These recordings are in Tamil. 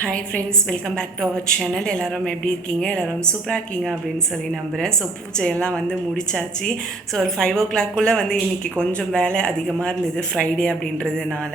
Hi friends welcome back to our channel எல்லோரும் எப்படி இருக்கீங்க? எல்லோரும் சூப்பராக இருக்கீங்க அப்படின்னு சொல்லி நம்புகிறேன் ஸோ பூஜையெல்லாம் வந்து முடிச்சாச்சு. ஸோ ஒரு ஃபைவ் ஓ கிளாக்குள்ளே வந்து இன்றைக்கி கொஞ்சம் வேலை அதிகமாக இருந்தது ஃப்ரைடே அப்படின்றதுனால.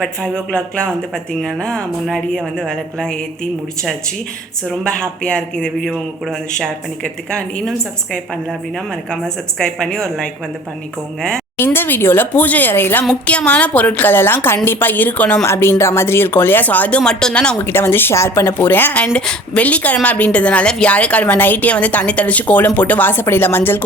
பட் ஃபைவ் ஓ கிளாக்லாம் வந்து பார்த்திங்கன்னா முன்னாடியே வந்து விளக்குலாம் ஏற்றி முடிச்சாச்சு. ஸோ ரொம்ப ஹாப்பியாக இருக்குது இந்த வீடியோ உங்கள் கூட வந்து ஷேர் பண்ணிக்கிறதுக்கு. அண்ட் இன்னும் சப்ஸ்கிரைப் பண்ணல அப்படின்னா மறக்காமல் சப்ஸ்கிரைப் பண்ணி ஒரு லைக் வந்து பண்ணிக்கோங்க. இந்த வீடியோவில் பூஜை அறையில் முக்கியமான பொருட்கள் எல்லாம் கண்டிப்பாக இருக்கணும் அப்படின்ற மாதிரி இருக்கும் இல்லையா? ஸோ அது மட்டும் தான் நான் உங்ககிட்ட வந்து ஷேர் பண்ண போகிறேன் அண்ட் வெள்ளிக்கிழமை அப்படின்றதுனால வியாழக்கிழமை நைட்டே வந்து தண்ணி தெளிச்சு கோலம் போட்டு வாசப்படியில் மஞ்சள்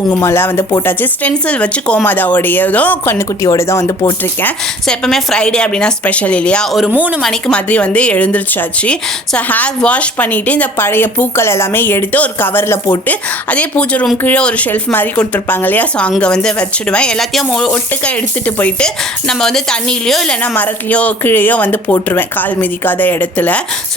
குங்குமம்லாம் வந்து போட்டாச்சு. ஸ்டென்சில் வச்சு கோமாதாவோடையதும் கண்ணுக்குட்டியோட வந்து போட்டிருக்கேன். ஸோ எப்போவுமே ஃப்ரைடே அப்படின்னா ஸ்பெஷல் இல்லையா? ஒரு மூணு மணிக்கு மாதிரி வந்து எழுந்திருச்சாச்சு. ஸோ ஹேர் வாஷ் பண்ணிவிட்டு இந்த பழைய பூக்கள் எல்லாமே எடுத்து ஒரு கவரில் போட்டு அதே பூஜை ரூம் கீழே ஒரு ஷெல்ஃப் மாதிரி கொடுத்துருப்பாங்க இல்லையா? ஸோ அங்கே வந்து வச்சுடுவேன். எல்லாத்தையும் ஒட்டுக்காக ஒட்டுக்கா எடுத்துகிட்டு போயிட்டு நம்ம வந்து தண்ணியிலையோ இல்லைன்னா மரத்துலையோ கீழேயோ வந்து போட்டுருவேன். கால் மிதிக்காத இடத்துல. ஸோ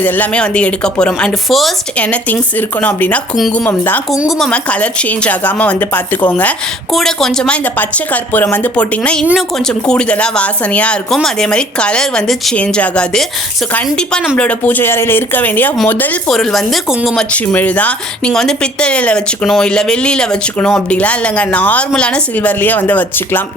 இது எல்லாமே வந்து எடுக்க போகிறோம் அண்ட் ஃபர்ஸ்ட் என்ன திங்ஸ் இருக்கணும் அப்படின்னா குங்குமம் தான். குங்குமமாக கலர் சேஞ்ச் ஆகாமல் வந்து பார்த்துக்கோங்க. கூட கொஞ்சமாக இந்த பச்சை கற்பூரம் வந்து போட்டிங்கன்னா இன்னும் கொஞ்சம் கூடுதலாக வாசனையாக இருக்கும். அதே மாதிரி கலர் வந்து சேஞ்ச் ஆகாது. ஸோ கண்டிப்பாக நம்மளோட பூஜை அறையில் இருக்க வேண்டிய முதல் பொருள் வந்து குங்குமச்சிமிழ் தான். நீங்கள் வந்து பித்தளையில் வச்சுக்கணும் இல்லை வெள்ளியில் வச்சுக்கணும் அப்படிலாம் இல்லைங்க. நார்மலான சில்வர்லேயே வந்து வச்சுக்கலாம்.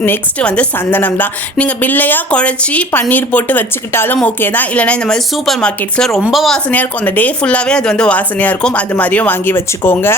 நெக்ஸ்ட்டு வந்து சந்தனம் தான். நீங்கள் பில்லையாக குழச்சி பன்னீர் போட்டு வச்சுக்கிட்டாலும் ஓகே தான். இல்லைன்னா இந்த மாதிரி சூப்பர் மார்க்கெட்ஸில் ரொம்ப வாசனையாக இருக்கும். அந்த டே ஃபுல்லாகவே அது வந்து வாசனையாக இருக்கும். அது மாதிரியும் வாங்கி வச்சுக்கோங்க.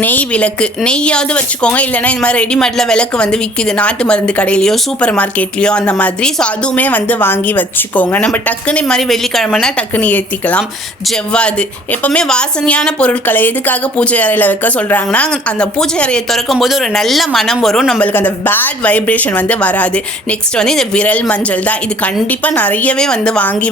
நெய் விளக்கு. நெய்யாவது வச்சுக்கோங்க. இல்லைன்னா இந்த மாதிரி ரெடிமேடில் விளக்கு வந்து விற்கிது நாட்டு மருந்து கடையிலையோ சூப்பர் மார்க்கெட்லேயோ அந்த மாதிரி. ஸோ அதுவுமே வந்து வாங்கி வச்சுக்கோங்க. நம்ம டக்குன்னு இந்த மாதிரி வெள்ளிக்கிழமைனா டக்குன்னு ஏற்றிக்கலாம் ஜவ்வாது. எப்போவுமே வாசனையான பொருட்களை எதுக்காக பூஜை அறையில் வைக்க சொல்கிறாங்கன்னா அந்த பூஜை அறையை திறக்கும் போது ஒரு நல்ல மனம் வரும். நம்மளுக்கு அந்த பேட் வைப்ரேஷன் வந்து வராது. நெக்ஸ்ட் வந்து இந்த விரல் மஞ்சள் தான். இது கண்டிப்பாக நிறையவே வந்து வாங்கி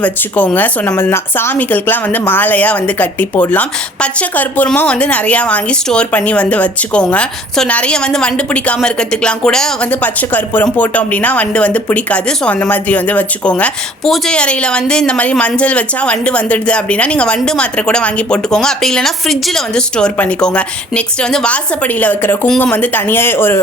வச்சுக்கோங்க. ஸோ நம்ம சாமிகளுக்கெலாம் வந்து மாலையாக வந்து கட்டி போடலாம். பச்சை கற்பூரமும் வந்து நிறையா வாங்கி ஸ்டோர் பண்ணி வந்து வச்சுக்கோங்க. ஸோ நிறைய வந்து வண்டு பிடிக்காம இருக்கிறதுக்கெலாம் கூட வந்து பச்சை கற்பூரம் போட்டோம் அப்படின்னா வண்டு வந்து பிடிக்காது. ஸோ அந்த மாதிரி வந்து வச்சுக்கோங்க. பூஜை அறையில் வந்து இந்த மாதிரி மஞ்சள் வச்சா வண்டு வந்துடுது அப்படின்னா நீங்கள் வண்டு மாத்திரை கூட வாங்கி போட்டுக்கோங்க. அப்படி இல்லைன்னா ஃப்ரிட்ஜில் வந்து ஸ்டோர் பண்ணிக்கோங்க. நெக்ஸ்ட் வந்து வாசப்படியில் வைக்கிற குங்குமம் வந்து தனியாக ஒரு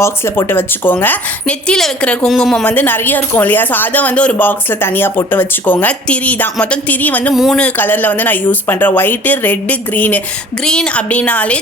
பாக்ஸில் போட்டு வச்சுக்கோங்க. நெத்தியில் வைக்கிற குங்குமம் வந்து நிறைய இருக்கும் இல்லையா? ஸோ அதை வந்து ஒரு பாக்ஸில் தனியாக போட்டு வச்சுக்கோங்க. திரி தான். மொத்தம் திரி வந்து மூணு கலரில் வந்து நான் யூஸ் பண்ணுறேன் ஒயிட்டு ரெட்டு க்ரீனு க்ரீன் அப்படின்னாலே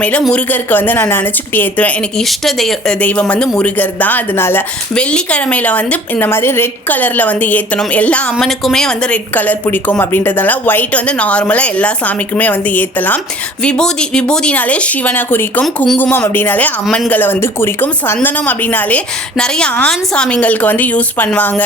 செவ்வாய்க்கிழமையில் முருகருக்கு வந்து நான் நினச்சிக்கிட்டு ஏற்றுவேன் எனக்கு இஷ்ட தெய்வ தெய்வம் வந்து முருகர் தான் அதனால. வெள்ளிக்கிழமையில் வந்து இந்த மாதிரி ரெட் கலரில் வந்து ஏற்றணும் எல்லா அம்மனுக்குமே வந்து ரெட் கலர் பிடிக்கும் அப்படின்றதுனால ஒயிட் வந்து நார்மலாக எல்லா சாமிக்குமே வந்து ஏற்றலாம் விபூதி விபூதினாலே சிவனை குறிக்கும் குங்குமம் அப்படின்னாலே அம்மன்களை வந்து குறிக்கும் சந்தனம் அப்படின்னாலே நிறைய ஆண் சாமிங்களுக்கு வந்து யூஸ் பண்ணுவாங்க.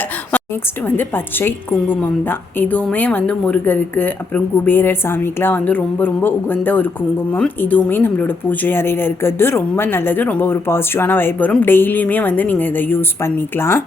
நெக்ஸ்ட் வந்து பச்சை குங்குமம் தான். இதுவுமே வந்து முருகருக்கு அப்புறம் குபேரர் சாமிக்கெலாம் வந்து ரொம்ப ரொம்ப உகந்த ஒரு குங்குமம். இதுவுமே நம்மளோட பூஜை அறையில் இருக்கிறது. ரொம்ப நல்லது. ரொம்ப ஒரு பாசிட்டிவான வைப் வரும். டெய்லியுமே வந்து நீங்கள் இதை யூஸ் பண்ணிக்கலாம்.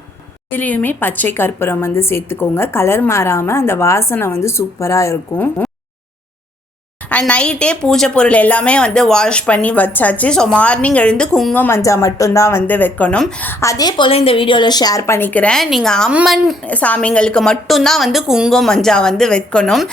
இதுலேயுமே பச்சை கற்பூரம் வந்து சேர்த்துக்கோங்க. கலர் மாறாமல் அந்த வாசனை வந்து சூப்பராக இருக்கும். அண்ட் நைட்டே பூஜை பொருள் எல்லாமே வந்து வாஷ் பண்ணி வச்சாச்சு. ஸோ மார்னிங் எழுந்து குங்குமம் மஞ்சா மட்டும்தான் வந்து வைக்கணும். அதே போல் இந்த வீடியோவில் ஷேர் பண்ணிக்கிறேன். நீங்கள் அம்மன் சாமிங்களுக்கு மட்டும்தான் வந்து குங்குமம் மஞ்சா வந்து வைக்கணும்.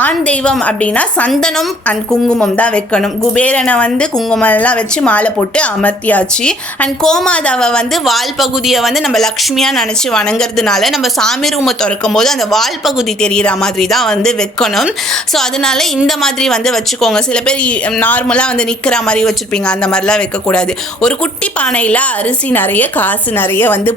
ஆண் தெய்வம் அப்படின்னா சந்தனம் அண்ட் குங்குமம் தான் வைக்கணும். குபேரனை வந்து குங்குமம் எல்லாம் வச்சு மாலை போட்டு அமர்த்தியாச்சு. அண்ட் கோமாதாவை வந்து வால் பகுதியை வந்து நம்ம லக்ஷ்மியாக நினச்சி வணங்குறதுனால நம்ம சாமி ரூமை திறக்கும் போது அந்த வால் பகுதி தெரிகிற மாதிரி தான் வந்து வைக்கணும். ஸோ அதனால இந்த மாதிரி வந்து வச்சுக்கோங்க. சில பேர் நார்மலாக வந்து நிற்கிற மாதிரி வச்சுருப்பீங்க. அந்த மாதிரிலாம் வைக்கக்கூடாது. ஒரு குட்டி பானையில் அரிசி நிறைய காசு நிறைய வந்து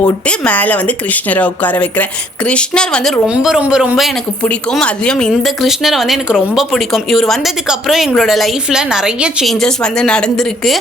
போட்டு மேலே வந்து கிருஷ்ணரை உட்கார வைக்கிறேன். கிருஷ்ணர் வந்து ரொம்ப ரொம்ப ரொம்ப எனக்கு பிடிக்கும். அதுலேயும் இந்த கிருஷ்ண கிருஷ்ணரை வந்து எனக்கு ரொம்ப பிடிக்கும். இவர் வந்ததுக்கு அப்புறம் எங்களோட லைஃப்பில் நிறைய சேஞ்சஸ் வந்து நடந்திருக்கு.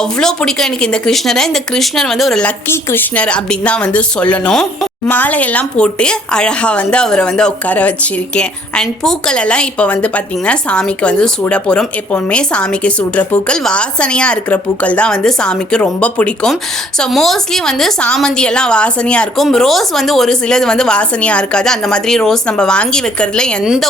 அவ்வளோ பிடிக்கும் எனக்கு இந்த கிருஷ்ணரை இந்த கிருஷ்ணர் வந்து ஒரு லக்கி கிருஷ்ணர் அப்படின்னு தான் வந்து சொல்லணும். மாலையெல்லாம் போட்டு அழகாக வந்து அவரை வந்து உட்கார வச்சுருக்கேன். அண்ட் பூக்கள் எல்லாம் இப்போ வந்து பார்த்திங்கன்னா சாமிக்கு வந்து சூட போகிறோம் எப்போவுமே சாமிக்கு சூடுற பூக்கள் வாசனையாக இருக்கிற பூக்கள் தான் வந்து சாமிக்கு ரொம்ப பிடிக்கும். ஸோ மோஸ்ட்லி வந்து சாமந்தி எல்லாம் வாசனையாக இருக்கும். ரோஸ் வந்து ஒரு சிலது வந்து வாசனையாக இருக்காது. அந்த மாதிரி ரோஸ் நம்ம வாங்கி வைக்கிறதுல எந்த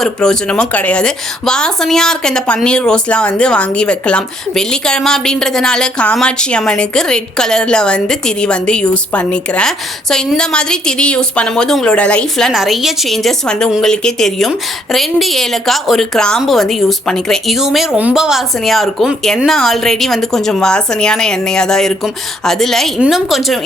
ஒரு பிரயோஜனமும் கிடையாது. வாசனையாக இருக்க இந்த பன்னீர் ரோஸ்லாம் வந்து வாங்கி வைக்கலாம். வெள்ளிக்கிழமை அப்படின்றதுனால காமாட்சி அம்மனுக்கு ரெட் கலரில் வந்து திரி வந்து யூஸ் பண்ணிக்கிறேன். ஸோ இந்த மாதிரி திரி திரி யூஸ் பண்ணும்போது உங்களோட லைஃப்பில் நிறைய சேஞ்சஸ் வந்து உங்களுக்கே தெரியும். ரெண்டு ஏலக்காய் ஒரு கிராம்பு வந்து யூஸ் பண்ணிக்கிறேன். இதுவுமே ரொம்ப வாசனையாக இருக்கும். எண்ணெய் ஆல்ரெடி வந்து கொஞ்சம் வாசனையான எண்ணெயாக தான் இருக்கும். அதில் இன்னும் கொஞ்சம்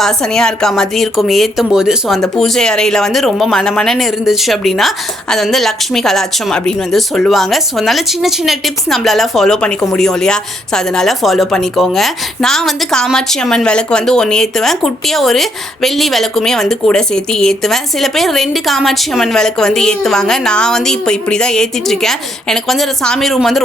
வாசனையாக இருக்க மாதிரி இருக்கும் ஏற்றும் போது ஸோ அந்த பூஜை அறையில் வந்து ரொம்ப மனமனன்னு இருந்துச்சு அப்படின்னா அது வந்து லக்ஷ்மி கலாச்சம் அப்படின்னு வந்து சொல்லுவாங்க. ஸோ அதனால் சின்ன சின்ன டிப்ஸ் நம்மளால் ஃபாலோ பண்ணிக்க முடியும் இல்லையா? ஸோ அதனால் ஃபாலோ பண்ணிக்கோங்க. நான் வந்து காமாட்சி அம்மன் விளக்கு வந்து ஒன்று ஏற்றுவேன் குட்டியாக ஒரு வெள்ளி விளக்குமே வந்து கூட சேர்த்து ஏற்றுவேன் சில பேர் ரெண்டு காமாட்சி அம்மன் விளக்கு வந்து ஏற்றுவாங்க நான் வந்து இப்போ இப்படி தான் ஏற்றிட்டுருக்கேன் எனக்கு வந்து அந்த சாமி ரூம் வந்து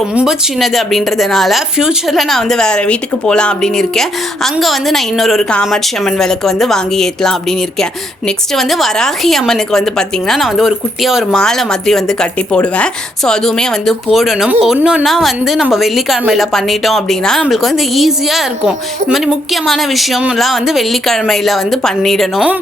ரொம்ப சின்னது அப்படின்றதுனால ஃப்யூச்சரில் நான் வந்து வேறு வீட்டுக்கு போகலாம் அப்படின்னு இருக்கேன். அங்கே வந்து நான் இன்னொரு ஒரு காமாட்சி அம்மன் விளக்கு வந்து வாங்கி ஏற்றலாம் அப்படின்னு இருக்கேன். நெக்ஸ்ட்டு வந்து வராகி அம்மனுக்கு வந்து பார்த்திங்கன்னா நான் வந்து ஒரு குட்டியாக ஒரு மாலை மாதிரி வந்து கட்டி போடுவேன். ஸோ அதுவுமே வந்து போடணும். ஒன்று ஒன்றா வந்து நம்ம வெள்ளிக்கிழமையில் பண்ணிட்டோம் அப்படின்னா நம்மளுக்கு வந்து ஈஸியாக இருக்கும். இந்த மாதிரி முக்கியமான விஷயம்லாம் வந்து வெள்ளிக்கிழமையில் வந்து பண்ணிடணும்.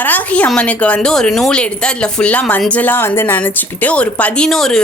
வராகி அம்மனுக்கு வந்து ஒரு நூல் எடுத்து அதில் ஃபுல்லாக மஞ்சளாக வந்து நினச்சிக்கிட்டு ஒரு பதினோரு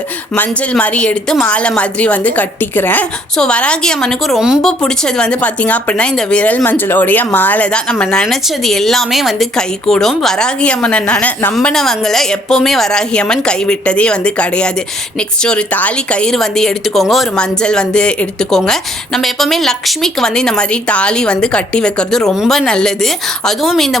மஞ்சள் மாதிரி எடுத்து மாலை மாதிரி வந்து கட்டிக்கிறேன். ஸோ வராகி அம்மனுக்கு ரொம்ப பிடிச்சது வந்து பார்த்திங்க அப்படின்னா இந்த விரல் மஞ்சளோடைய மாலை தான். நம்ம நினச்சது எல்லாமே வந்து கைகூடும். வராகி அம்மனை நன நம்பினவங்களை எப்போவுமே வராகி அம்மன் கைவிட்டதே வந்து கிடையாது. நெக்ஸ்ட் ஒரு தாலி கயிறு வந்து எடுத்துக்கோங்க. ஒரு மஞ்சள் வந்து எடுத்துக்கோங்க. நம்ம எப்போவுமே லக்ஷ்மிக்கு வந்து இந்த மாதிரி தாலி வந்து கட்டி வைக்கிறது ரொம்ப நல்லது. அதுவும் இந்த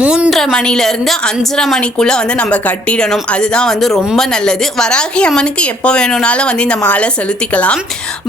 மூன்றரை மணி மணிலேருந்து அஞ்சரை மணிக்குள்ளே வந்து நம்ம கட்டிடணும். அதுதான் வந்து ரொம்ப நல்லது. வராகி அம்மனுக்கு எப்போ வேணும்னாலும் வந்து இந்த மாலை செலுத்திக்கலாம்.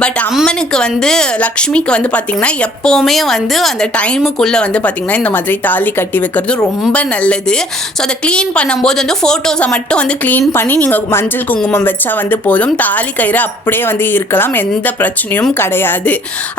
பட் அம்மனுக்கு வந்து லக்ஷ்மிக்கு வந்து பார்த்திங்கன்னா எப்போவுமே வந்து அந்த டைமுக்குள்ளே வந்து பார்த்திங்கன்னா இந்த மாதிரி தாலி கட்டி வைக்கிறது ரொம்ப நல்லது. ஸோ அதை க்ளீன் பண்ணும்போது வந்து ஃபோட்டோஸை மட்டும் வந்து க்ளீன் பண்ணி நீங்கள் மஞ்சள் குங்குமம் வச்சா வந்து போதும். தாலி கயிறு அப்படியே வந்து இருக்கலாம். எந்த பிரச்சனையும் கிடையாது.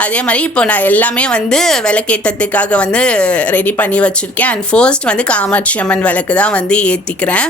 அதே மாதிரி இப்போ நான் எல்லாமே வந்து விளக்கேற்றத்துக்காக வந்து ரெடி பண்ணி வச்சுருக்கேன். அண்ட் ஃபர்ஸ்ட் வந்து காமாட்சி அம்மன் விளக்கு தான் வந்து ஏற்றிக்கிறேன்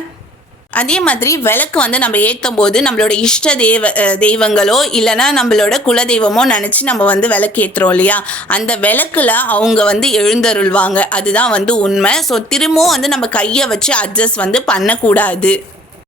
அதே மாதிரி விளக்கு வந்து நம்ம ஏற்றும் போது நம்மளோட இஷ்ட தெய்வ தெய்வங்களோ இல்லைன்னா நம்மளோட குலதெய்வமோ நினச்சி நம்ம வந்து விளக்கு ஏற்றுறோம் இல்லையா? அந்த விளக்கில் அவங்க வந்து எழுந்தருள்வாங்க. அதுதான் வந்து உண்மை. ஸோ திரும்பவும் வந்து நம்ம கையை வச்சு அட்ஜஸ்ட் வந்து பண்ணக்கூடாது.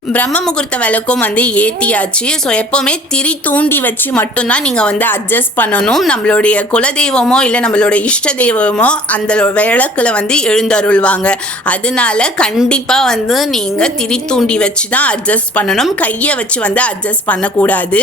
பிரம்ம முகூர்த்த விளக்கும் வந்து ஏற்றியாச்சு ஸோ எப்போவுமே திரி தூண்டி வச்சு மட்டும்தான் நீங்கள் வந்து அட்ஜஸ்ட் பண்ணணும். நம்மளுடைய குலதெய்வமோ இல்லை நம்மளோட இஷ்ட தெய்வமோ அந்த விளக்குல வந்து எழுந்தருள்வாங்க. அதனால கண்டிப்பாக வந்து நீங்கள் திரி தூண்டி வச்சு தான் அட்ஜஸ்ட் பண்ணணும். கையை வச்சு வந்து அட்ஜஸ்ட் பண்ணக்கூடாது.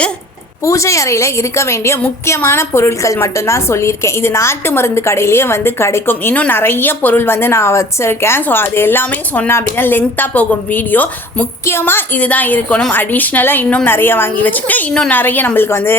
பூஜை அறையில் இருக்க வேண்டிய முக்கியமான பொருட்கள் மட்டும்தான் சொல்லியிருக்கேன். இது நாட்டு மருந்து கடையிலேயே வந்து கிடைக்கும். இன்னும் நிறைய பொருள் வந்து நான் வச்சுருக்கேன். ஸோ அது எல்லாமே சொன்னேன் அப்படின்னா லென்த்தாக போகும் வீடியோ. முக்கியமாக இதுதான் இருக்கணும். அடிஷ்னலாக இன்னும் நிறைய வாங்கி வச்சுருக்கேன். இன்னும் நிறைய நம்மளுக்கு வந்து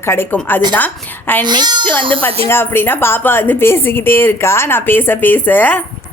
கிடைக்கும். அதுதான். அண்ட் நெக்ஸ்ட் வந்து பார்த்திங்க அப்படின்னா பாப்பா வந்து பேசிக்கிட்டே இருக்கா. நான் பேச பேச.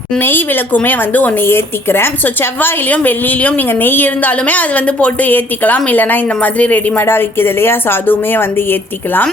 நெய் விளக்குமே வந்து ஒன்று ஏற்றிக்கிறேன் ஸோ செவ்வாயிலையும் வெள்ளிலையும் நீங்கள் நெய் இருந்தாலுமே அது வந்து போட்டு ஏற்றிக்கலாம் இல்லைனா இந்த மாதிரி ரெடிமேடாக விற்கிது இல்லையா? ஸோ அதுவுமே வந்து ஏற்றிக்கலாம்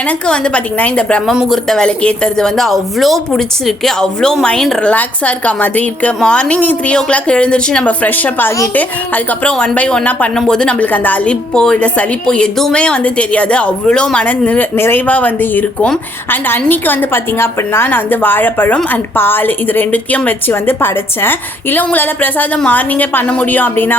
எனக்கு வந்து பார்த்திங்கன்னா இந்த பிரம்ம முகூர்த்த விளக்கு ஏற்றுறது வந்து அவ்வளோ பிடிச்சிருக்கு. அவ்வளோ மைண்ட் ரிலாக்ஸாக இருக்க மாதிரி இருக்குது மார்னிங் த்ரீ ஓ கிளாக் எழுந்துருச்சு நம்ம ஃப்ரெஷ்அப் ஆகிட்டு அதுக்கப்புறம் ஒன் பை ஒன்னாக பண்ணும்போது நம்மளுக்கு அந்த அலிப்போ இல்லை சலிப்போ எதுவுமே வந்து தெரியாது. அவ்வளோ மன நிறை நிறைவாக வந்து இருக்கும். அண்ட் அன்னைக்கு வந்து பார்த்திங்க அப்படின்னா நான் வந்து வாழைப்பழம் அண்ட் பால் இது ரெண்டு முக்கியம் வச்சு வந்து படைச்சேன். இல்லை உங்களால் பிரசாதம் மார்னிங்கே பண்ண முடியும் அப்படின்னா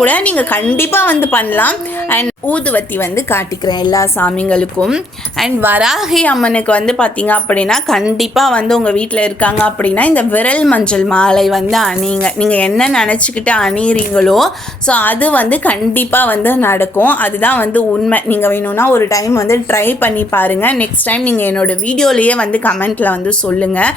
கூட நீங்கள் கண்டிப்பாக வந்து பண்ணலாம். அண்ட் ஊதுவத்தி வந்து காட்டிக்கிறேன் எல்லா சாமிங்களுக்கும். அண்ட் வராகி அம்மனுக்கு வந்து பார்த்தீங்க அப்படின்னா கண்டிப்பாக வந்து உங்கள் வீட்டில் இருக்காங்க அப்படின்னா இந்த விரல் மஞ்சள் மாலை வந்து அணியுங்க நீங்கள் என்ன நினச்சிக்கிட்டு அணியிறீங்களோ ஸோ அது வந்து கண்டிப்பாக வந்து நடக்கும். அதுதான் வந்து உண்மை. நீங்கள் வேணும்னா ஒரு டைம் வந்து ட்ரை பண்ணி பாருங்கள் நெக்ஸ்ட் டைம் நீங்கள் என்னோடய வீடியோலேயே வந்து கமெண்ட்டில் வந்து சொல்லுங்கள்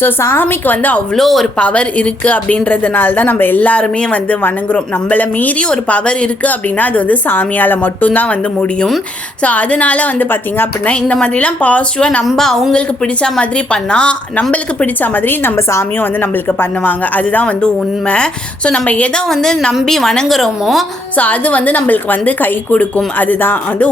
ஸோ சாமிக்கு வந்து அவ்வளோ ஒரு பவர் இருக்குது அப்படின்றதுனால தான் நம்ம எல்லாருமே வந்து வணங்குறோம். நம்மளை மீறி ஒரு பவர் இருக்குது அப்படின்னா அது வந்து சாமியால் மட்டும் மட்டும்தான் வந்து முடியும். ஸோ அதனால வந்து பார்த்திங்க அப்படின்னா இந்த மாதிரிலாம் பாசிட்டிவாக நம்ம அவங்களுக்கு பிடிச்ச மாதிரி பண்ணால் நம்மளுக்கு பிடிச்ச மாதிரி நம்ம சாமியும் வந்து நம்மளுக்கு பண்ணுவாங்க. அதுதான் வந்து உண்மை. ஸோ நம்ம எதை வந்து நம்பி வணங்குறோமோ ஸோ அது வந்து நம்மளுக்கு வந்து கை கொடுக்கும். அதுதான் வந்து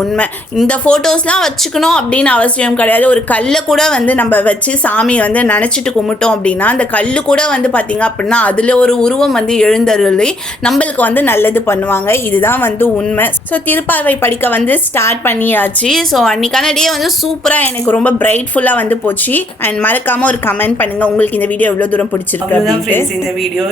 உண்மை. இந்த ஃபோட்டோஸ்லாம் வச்சுக்கணும் அப்படின்னு அவசியம் கிடையாது. ஒரு கல்லை கூட வந்து நம்ம வச்சு சாமி வந்து நினச்சிட்டு கும்பிட்டோம் அப்படின்னா அந்த கல் கூட வந்து பார்த்திங்க அப்படின்னா அதில் ஒரு உருவம் வந்து எழுந்தருளி நம்மளுக்கு வந்து நல்லது பண்ணுவாங்க. இதுதான் வந்து உண்மை. ஸோ திருப்பாவை படிக்க வந்து ஸ்டார்ட் பண்ணியாச்சு. ஸோ அன்றைக்கான டே வந்து சூப்பராக எனக்கு ரொம்ப பிரைட்ஃபுல்லாக வந்து போச்சு. அண்ட் மறக்காமல் ஒரு கமெண்ட் பண்ணுங்கள் உங்களுக்கு இந்த வீடியோ எவ்வளோ தூரம் பிடிச்சிருக்கு ஃப்ரெண்ட்ஸ் இந்த வீடியோ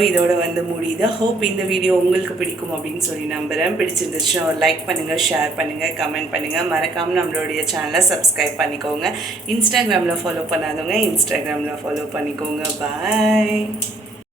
இதோட வந்து முடியுது. ஹோப் இந்த வீடியோ உங்களுக்கு பிடிக்கும் அப்படின்னு சொல்லி நம்புகிறேன் பிடிச்சிருந்துச்சுன்னா ஒரு லைக் பண்ணுங்கள் ஷேர் பண்ணுங்கள் கமெண்ட் பண்ணுங்கள் மறக்காமல் நம்மளுடைய சேனலை சப்ஸ்கிரைப் பண்ணிக்கோங்க. இன்ஸ்டாகிராமில் ஃபாலோ பண்ணாதவங்க இன்ஸ்டாகிராமில் ஃபாலோ பண்ணிக்கோங்க. பாய்